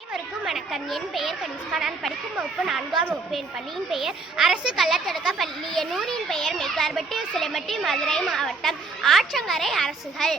அனைவருக்கும் வணக்கம். என் பெயர் கனிஷ்கா. நான் படிக்கும் வகுப்பு நான்காம் வகுப்பு என் பள்ளியின் பெயர் அரசு கள்ளத்தடுக்க பள்ளி. என் ஊரின் பெயர் மெக்கார்பட்டி சிலம்பட்டி மதுரை மாவட்டம் ஆற்றங்கரை அரசுகள்.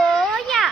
ஓயா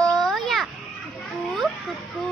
ஓயா குக்கு குக்கு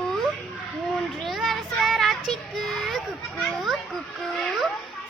மூன்று அரசராட்சிக்கு குக்கு குக்கு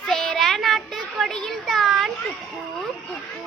சேர நாட்டு கொடியில் தான் குக்கு குக்கு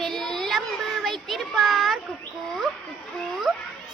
வில்லம்பு வைத்திருப்பார். குக்கு குக்கு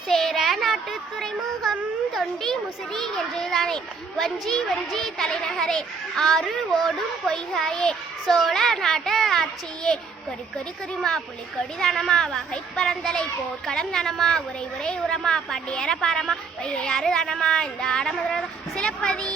சேர நாட்டு துறைமுகம் தொண்டி முசிறி என்றுதானே. வஞ்சி வஞ்சி தலைநகரே ஆறு ஓடும் பொய்காயே சோழ நாட்டு ஆட்சியே. கொடி கொடி குறிமா புலிக்கொடி தானமா வகை பரந்தலை போர்க்களம் தானமா உரை உரை உரமா பாண்டியர பாரமா வையாறு தானமா இந்த ஆடமதுர சிலப்பதி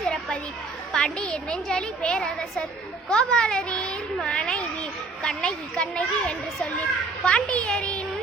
சிறப்பதி பாண்டிய நெஞ்சலி பேரரசர் கோபாலரின் மனைவி கண்ணகி கண்ணகி என்று சொல்லி பாண்டியரின்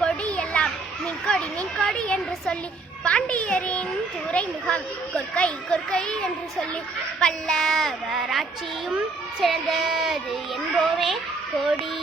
கொடி எல்லாம் மின்கொடி மின்கொடி என்று சொல்லி பாண்டியரின் துறைமுகம். கொற்கை கொற்கை என்று சொல்லி பல்லவராட்சியும் சிறந்தது என்போமே. கோடி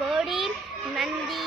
கோடி நந்தி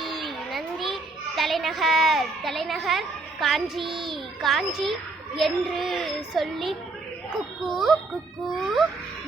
நந்தி தலைநகர் தலைநகர் காஞ்சி காஞ்சி என்று சொல்லி குக்கு குக்கு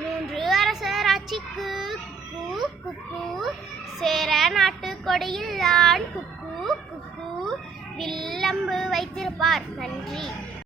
மூன்று அரசராட்சிக்கு குக்கு குக்கு. சேர நாட்டு கொடியில் ஆண் குக்கு. குக்கு வில்லம்பு வைத்திருப்பார். நன்றி.